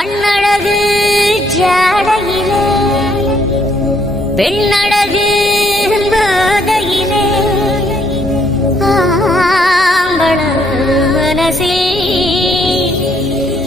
கண்ணழகு ஜாடையிலே பெண்ணழகு போதையிலே ஆம்பள மனசில்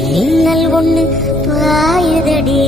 மின்னல் ஒண்ணு பாயுதடி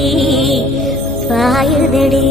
பாயுதடி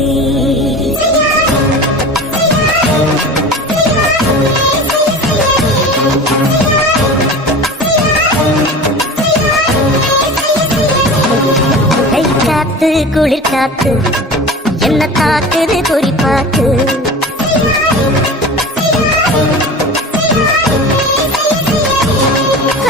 Thank you. குளிர் காத்து. என்ன தாக்குது பொறி பார்த்து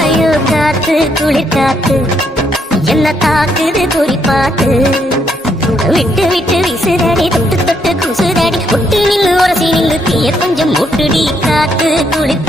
ஐயோ காத்து குளிர் காத்து. என்ன தாக்குது பொறி பார்த்து விட்டு விட்டு விசுதடி தொட்டு தொட்டு குசுதடி ஒட்டி நின்று உரசி நின்று தீய கொஞ்சம் முட்டுடி. காத்து குளிர்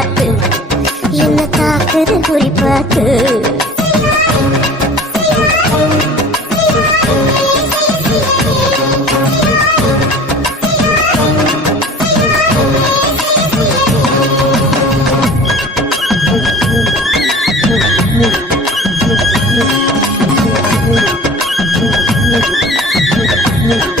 you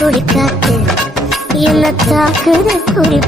காத்து என்ன தாக்குது குடி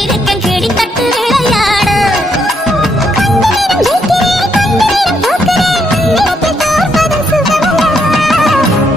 வச்சிருக்கேன் கேடி தட்டு விளையாட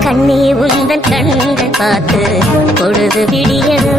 கண்ணே உந்தன் கண்கள் பார்த்து பொழுது விடியதோ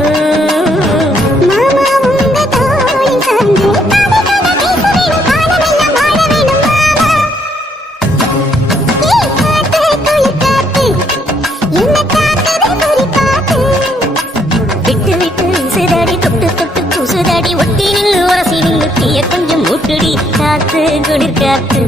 குளிர் காத்து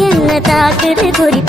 என்ன தாக்குது குறி